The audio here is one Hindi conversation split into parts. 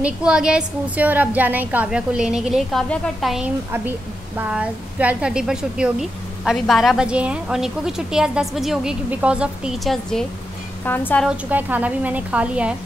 निक्कू आ गया स्कूल से और अब जाना है काव्या को लेने के लिए। काव्या का टाइम अभी ट्वेल्व थर्टी पर छुट्टी होगी। अभी बारह बजे हैं और निक्कू की छुट्टी आज दस बजे होगी बिकॉज़ ऑफ़ टीचर्स डे काम सारा हो चुका है, खाना भी मैंने खा लिया है।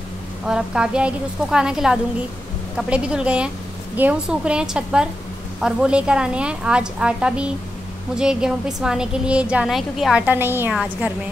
और अब काव्या आएगी तो उसको खाना खिला दूँगी। कपड़े भी धुल गए हैं। गेहूँ सूख रहे हैं छत पर और वो लेकर आने हैं। आज आटा भी मुझे गेहूँ पिसवाने के लिए जाना है क्योंकि आटा नहीं है आज घर में।